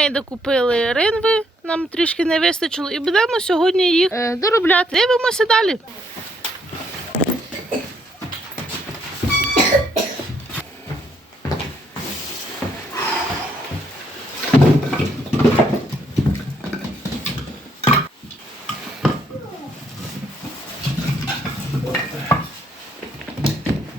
Ми докупили ринви, нам трішки не вистачило, і будемо сьогодні їх е, доробляти. Дивимося далі.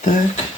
Так.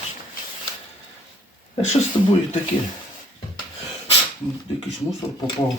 Що таке? Якийсь мусор попав.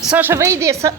Саша, вийди. Са...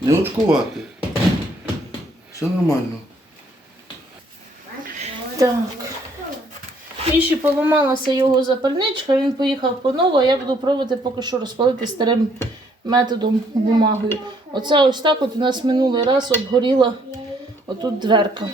Не очкувати. Все нормально. Так. Міші поламалася його запальничка, він поїхав по нову, а я буду пробувати поки що розпалити старим методом бумагою. Оце ось так от у нас минулий раз обгоріла отут дверка.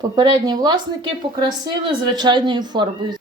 Попередні власники покрасили звичайною фарбою.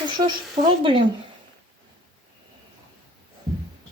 Ну що ж, пробуємо.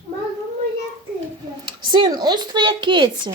Мама, моя киця. Син, ось твоя киця.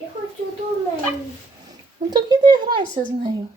Я хочу до неї. Ну так іди грайся з нею.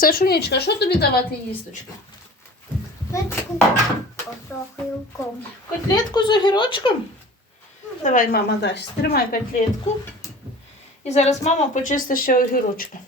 Сашунечка, що тобі давати їсточки? Котлетку з огірочком? Давай, мама дасть. Тримай котлетку. І зараз мама почистить ще огірочки.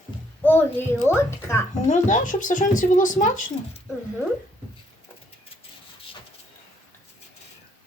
Огірочка. Ну так, да, щоб Сашунці було смачно. Угу.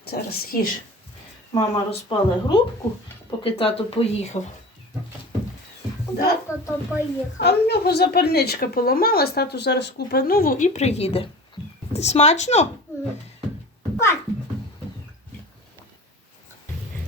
Зараз їж. Мама розпала грубку, поки тато поїхав. Да? То А поїхав? в нього запальничка поламалась, тато зараз купить нову і приїде. Смачно?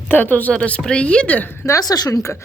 Тато зараз приїде, да, Сашунька?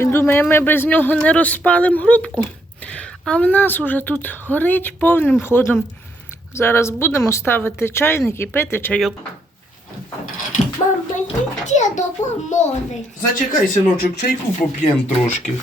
Він думає, ми без нього не розпалимо грубку. А в нас уже тут горить повним ходом. Зараз будемо ставити чайник і пити чайок. Мама, мені ще. Зачекай, синочок, чайку поп'ємо трошки.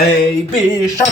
Ей, біша.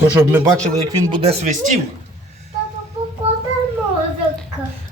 То, щоб ми бачили, як він буде свистів.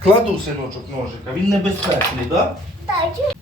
Кладу, синочок, ножика. Він небезпечний, так? Да? Дайте.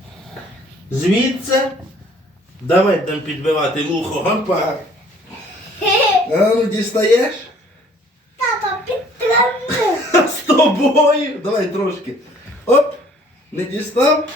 Звідси. Давай будемо підбивати вухо. Гопа. А ну дістаєш? Тато підтримує. З тобою. Давай трошки. Оп. Не дістав.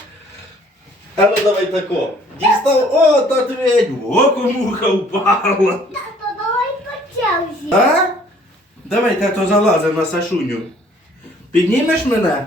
А ну давай тако. Дістав. О, та тведь. В око муха впала. Тато, давай почався. А? Давай, тато, залазив на Сашуню. Піднімеш мене?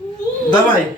Ні. Давай.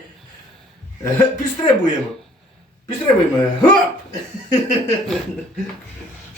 Е, Підстрибуємо. Підстрибуємо. Гоп!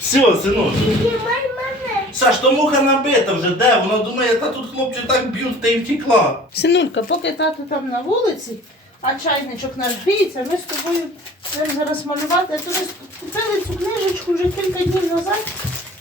Все, синок. Знімай мене. Саш, то муха набита вже, де? Вона думає, та тут хлопці так б'ють, та й втекла. Синулька, поки тато там на вулиці, а чайничок наш гріється, ми з тобою будемо зараз малювати. А то ми купили цю книжечку вже кілька днів назад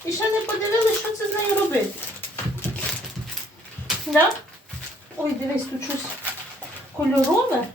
і ще не подивилися, що це з нею робити. Да? Ой, дивись, тут щось кольорове.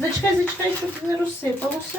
Зачекай, зачекай, щоб не розсипалося.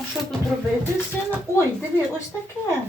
А що тут робити, сина? Ой, диви, ось таке.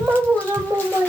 Мама.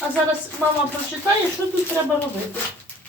А зараз мама прочитає, що тут треба робити.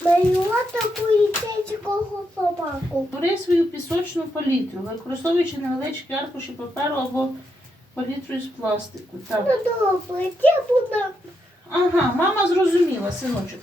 Малювати поліцейського собаку. Бери свою пісочну палітру, використовуючи невеличкі аркуші паперу або палітру із пластику. Так. Ну добре, я буду Ага, мама зрозуміла, синочок.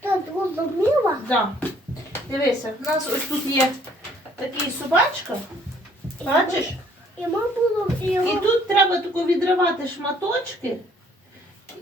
та зрозуміла. Да. Дивися, в нас ось тут є такий собачка. Бачиш? І будемо І його тут треба тако відривати шматочки,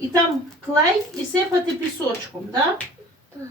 і там клей і сипати пісочком, да? Так.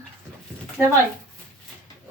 Давай.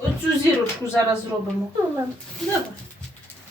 Оцю зірочку зараз зробимо. Давай.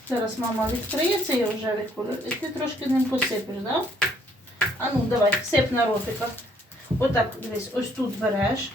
Зараз мама відкриє цей рожевий кольор, і ти трошки ним посипеш, да? А ну, давай, сип на ротика. Отак, дивись, ось тут береш.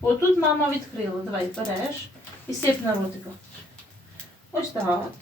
Отут мама відкрила. Давай береш і сип на ротика. Ось так.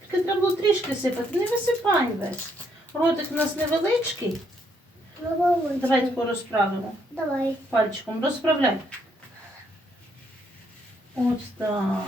Тільки треба було трішки сипати. Не висипай весь. Ротик у нас невеличкий. Давай. Давай тако розправимо. Давай. Пальчиком розправляй. Ось так.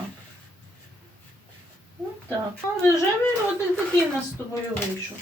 Ось так. А рожевий ротик такий у нас з тобою вийшов.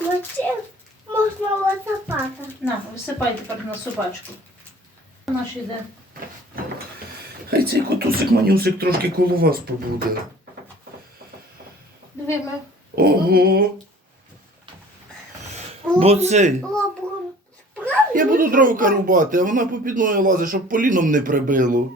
Оце можна лосопата. На, висипай тепер на собачку. Наш іде. Хай цей котусик манюсик трошки коло вас побуде. Диви, ми. Ого! Бо цей. Лобом. Я буду дровка рубати, а вона по підною лазить, щоб поліном не прибило.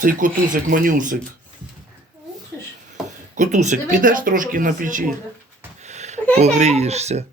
Цей котусик манюсик. Бачиш? Котусик, Диви, підеш як трошки на печі, виходить. Погрієшся.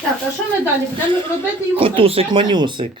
Так, а що ми далі? Будемо робити йому Котусик кашкети? манюсик.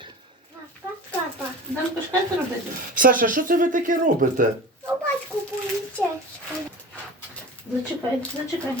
Будемо кашкети робити? Саша, що це ви таке робите? Собачку поліцейську. Зачекай, зачекай.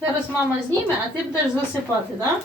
Зараз мама зніме, а ти будеш засипати, так? Да?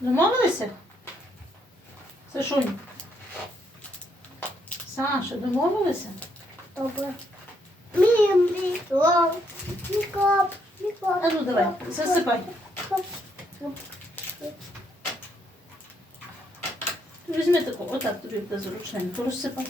Домовилися? Сашунь. Саша, домовилися? Добре. Мім, мікоп, мікоп, мікоп. А ну давай, засипай. Візьми таку, отак тобі буде зручненько, розсипай.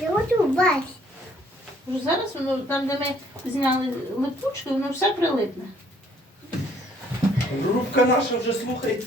Я хочу весь. Вже зараз воно там, де ми зняли липучки, воно все прилипне. Рубка наша вже, слухай,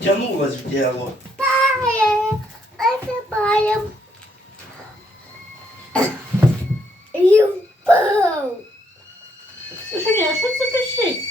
втягнулась в діло. Паєм, осипаєм. І впав. Сашуня, а що це пищить?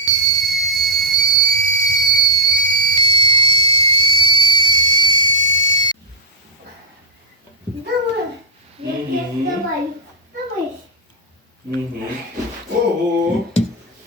Давай. Я- я- Мгм. Давай. Давай. Угу. Ого!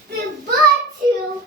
Ти бачив?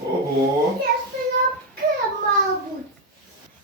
Ого! Я слабка, мабуть.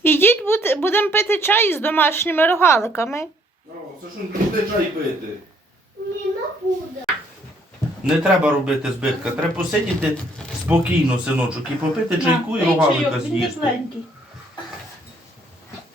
Ідіть, будемо пити чай з домашніми рогаликами. О, Сашунь, буде чай пити. Ні, не буде. Не треба робити збитка, треба посидіти спокійно, синочок, і попити чайку і рогалика з'їсти.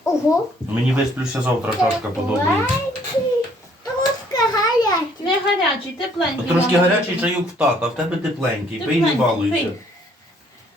Ого. Мені висплюся завтра чашка подобається. Маленький. Трошки гарячий. Не гарячий, тепленький. Трошки гарячий чайок в тата, а в тебе тепленький. Пий не балуйся.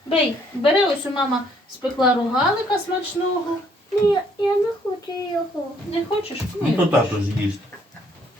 Бей, бери ось у мама спекла рогалика смачного. Ні, я не хочу його. Не хочеш? Ну то тато з'їсть.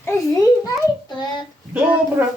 Зідайте. Добре.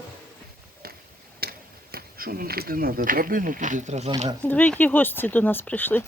Що нам туди треба? Драбину туди треба занести. Дві які гості до нас прийшли.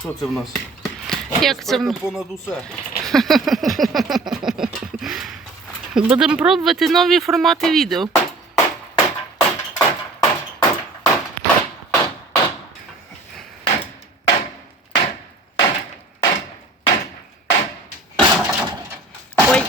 Що це в нас? Як це в нас? понад усе. Будемо пробувати нові формати відео. Ой,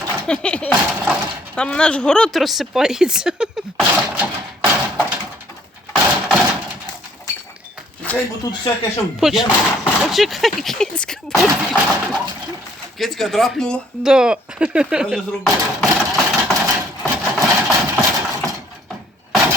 там наш город розсипається. Чекай, бо тут всяке що Поч- в'є. Почекай, кицька буде. Кицька драпнула, Да. правильно зробила.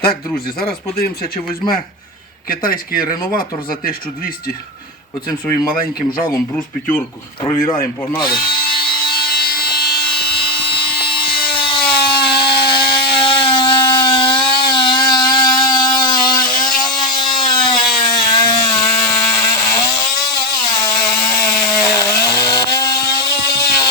Так, друзі, зараз подивимося, чи візьме китайський реноватор за 1200 оцим своїм маленьким жалом брус п'ятерку. Провіраємо, погнали.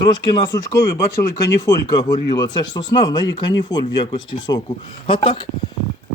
Трошки на сучкові бачили, каніфолька горіла. Це ж сосна, в неї каніфоль в якості соку. А так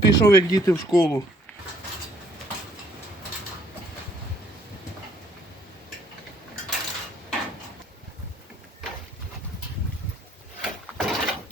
пішов, як діти в школу.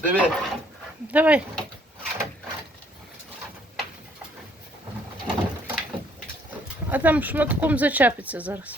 Диви. Давай. А там шматком зачепиться зараз.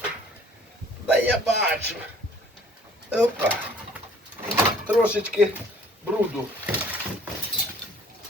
Да я бачу. Опа. Трошечки бруду.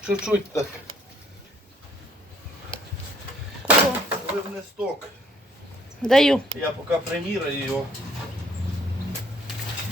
Чуть-чуть так. Кого? Вивне сток. Даю. Я поки приміряю його.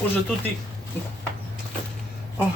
Може тут і. О.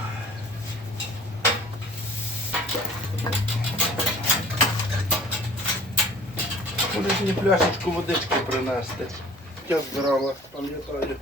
Може мені пляшечку водички принести. Я збирала, пам'ятаю.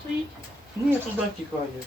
Стоїть. Ні, туди тікає.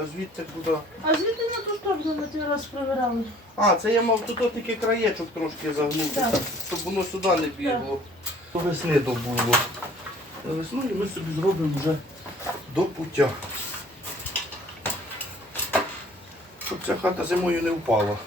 А звідти куди? А звідти на ту сторону ми той раз провирали. А, це я мав тут тільки краєчок трошки загнути, Так. щоб воно сюди не бігло. До весни то було. До весною ми собі зробимо вже до пуття. Щоб ця хата зимою не впала.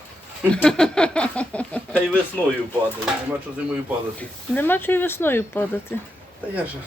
Та й весною падає, нема що зимою падати. Нема чого й весною падати. Та я жартую.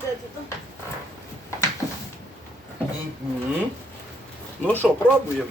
Де ти там? Мгм. Ну що, пробуємо.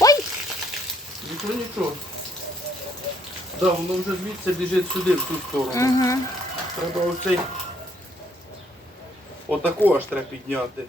Ой! Нічого, нічого. Да, воно вже звідси біжить сюди, в ту сторону. Угу. Треба оцей. Отаку аж треба підняти.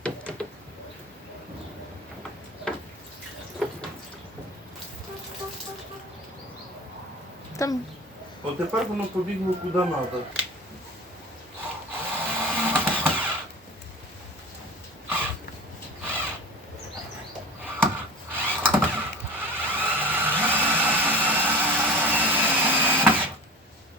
Там От тепер воно побігло куди треба.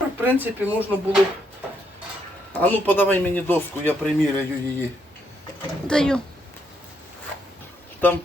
В принципі, можна було. б- А ну подавай мені доску, я приміряю її. даю. Там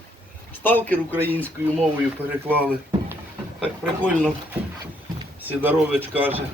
сталкер українською мовою переклали. Так прикольно. Сідорович каже.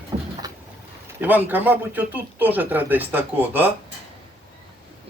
Іванка, мабуть, отут теж треба десь тако, да?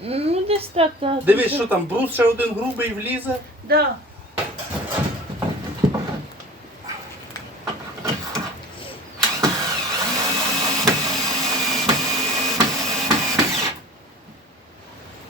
Ну, десь так, так. Дивись, що там, брус ще один грубий влізе. Да.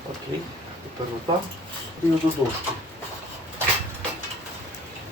Окей, тепер отак. І до.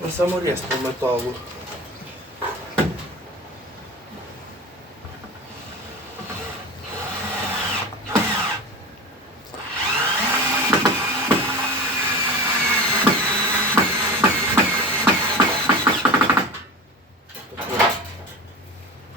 На саморез по металу.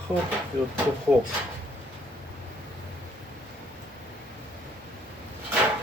Хоп, і от хоп.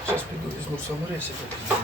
Зараз піду саморез і так.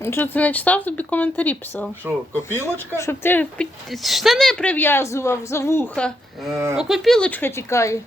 Ну, Що ти не читав, тобі коментарі писав? Що, копілочка? Щоб ти під... штани прив'язував за вуха. Е, О, копілочка тікає.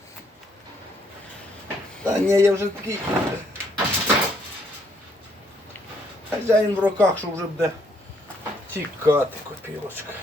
Та ні, я вже такий. Хазяїн в руках, що вже буде тікати копілочка.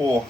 О!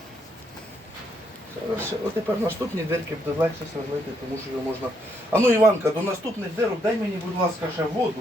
Хорошо. От тепер наступні дирки буде легше сверлити, тому що його можна. А ну Іванка, до наступних дирок дай мені, будь ласка, ще воду.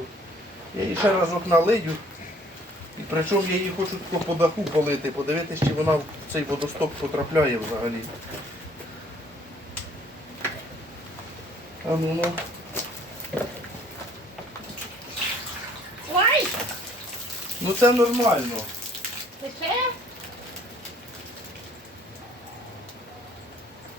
Я її ще разок налию. І причому я її хочу тако по даху полити, подивитися, чи вона в цей водосток потрапляє взагалі. А ну ну. Ой! Ну це нормально. Тече?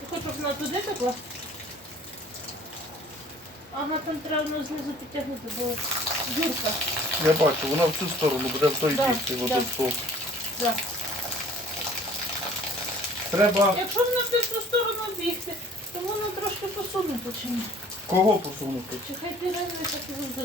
Ти хочеш, щоб вона? Ага, там треба знизу підтягнути, бо дюрка. Я бачу, вона в цю сторону буде в той Да, цей да. водосток. Да. Треба Якщо вона в цю сторону бігти, то воно трошки посунути чи ні? кого посунути? Чекай, ти реально так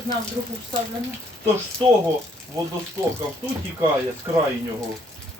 і на другу вставлено. То ж з того водостока в ту тікає, з крайнього.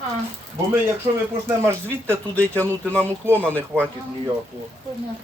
А, Бо ми, якщо ми почнемо аж звідти туди тягнути, нам уклона не хватить ніякого. понятно.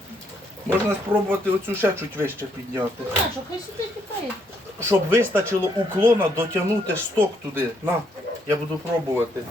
Можна спробувати оцю ще чуть вище підняти. Знаєш, хай сюди тікає. Щоб вистачило уклона дотягнути сток туди. На, я буду пробувати.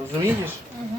Розумієш? Угу.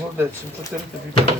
Молодець, 7-4 тобі піде.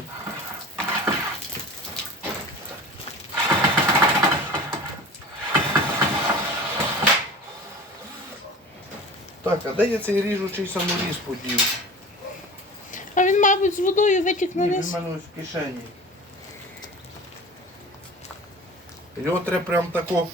Так, а де я цей ріжучий саморіз подів? А він, мабуть, з водою витік Ні, він вниз. в мене ось в кишені. Його треба прям тако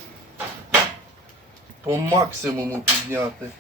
по максимуму підняти.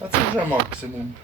А це вже максимум.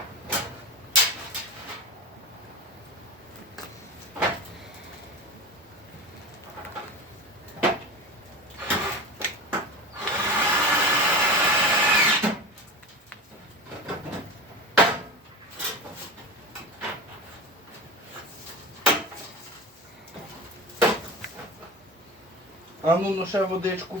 А ну, ну ще водичку.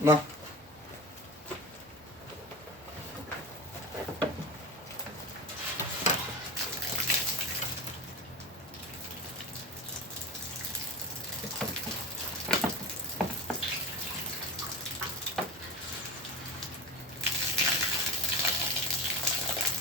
На.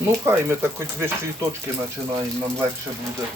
Ну хай ми так хоч з вищої точки починаємо, нам легше буде.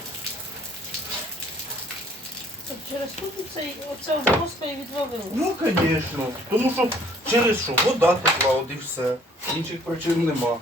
От Через тут оце, оце обросло і відвалило. Ну, звісно. Тому що через що вода текла, от і все. Інших причин нема.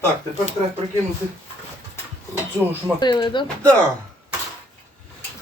Так, тепер треба прикинути цього шматка. Пили, да? Да.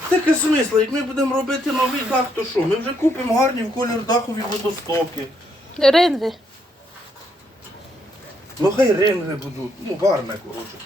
Таке смисло, як ми будемо робити новий дах, то що? Ми вже купимо гарні в колір дахові водостоки. Ринви. Ну хай ринги будуть. Ну, гарне, коротше.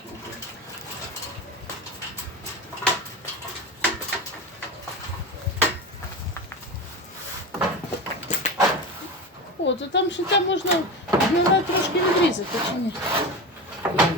О, то там ще там можна гнила трошки відрізати, чи ні?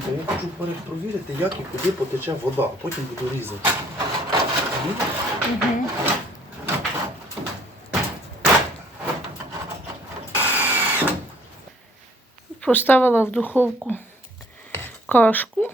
Я хочу перепровірити, як і куди потече вода, а потім буду різати. Угу. Поставила в духовку кашку.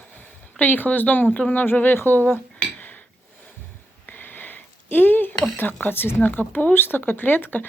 Приїхали з дому, то вона вже вихолола. І отака цвітна капуста, котлетка.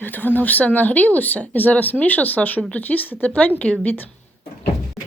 І от воно все нагрілося. І зараз Міша з Сашою будуть їсти тепленький обід.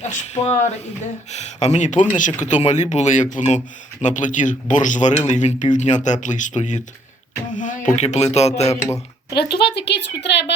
Аж пар іде. А мені пам'ятаєш, як то малі були, як воно на плиті борщ зварили і він півдня теплий стоїть, Ага, поки плита тепла. Рятувати кицьку треба.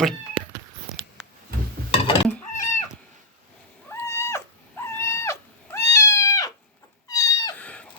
Бать.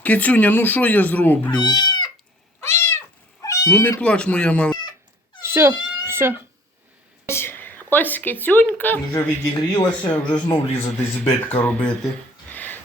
Кицюня, ну що я зроблю? Ну не плач, моя мала. Все, все. Ось, ось кицюнька. Вже відігрілася, вже знов лізе десь збитка робити.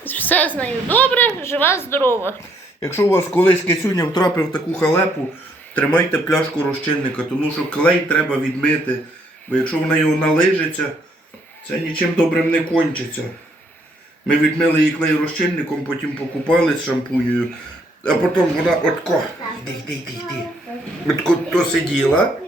Все з нею добре, жива, здорова. Якщо у вас колись кицюня втрапив в таку халепу, тримайте пляшку розчинника, тому що клей треба відмити. Бо якщо вона його налижеться, це нічим добрим не кончиться. Ми відмили її клей розчинником, потім покупали з шампунею, а потім вона отко. Йди, йди, йди, йди. Отко то сиділа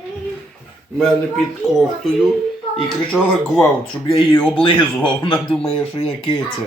в мене під кофтою і кричала гвалт, щоб я її облизував. Вона думає, що я киця.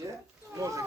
Є? Ножик.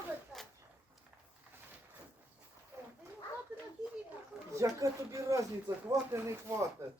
Яка тобі різниця, хвата, не хвата?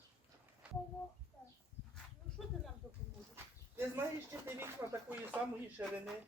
Ну що ти нам допоможеш? Ти знаєш, чи ти вікна такої самої ширини?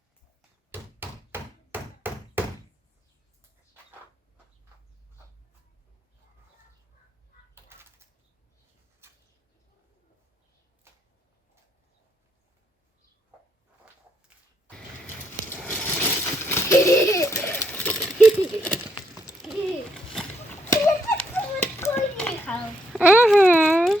Угу.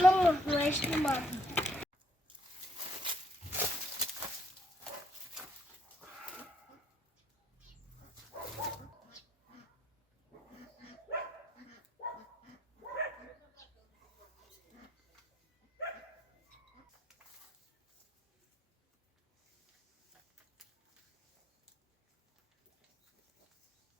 Мама, я снимаю.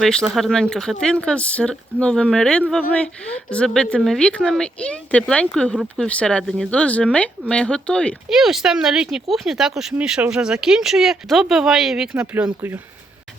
Вийшла гарненька хатинка з новими ринвами, забитими вікнами і тепленькою грубкою всередині. До зими ми готові. І ось там на літній кухні також Міша вже закінчує, добиває вікна пленкою.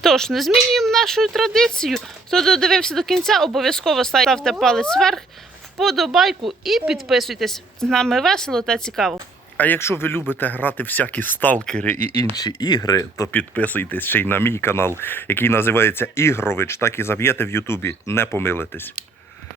Тож не змінюємо нашу традицію. Хто додивився до кінця, обов'язково ставте палець вверх, вподобайку і підписуйтесь. З нами весело та цікаво. А якщо ви любите грати всякі сталкери і інші ігри, то підписуйтесь ще й на мій канал, який називається Ігрович. Так і заб'єте в Ютубі, не помилитесь.